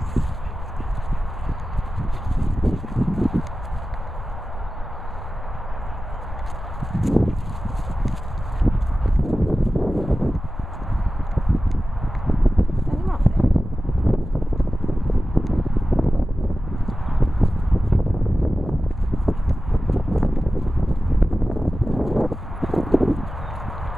guys.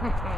Ha ha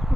ha.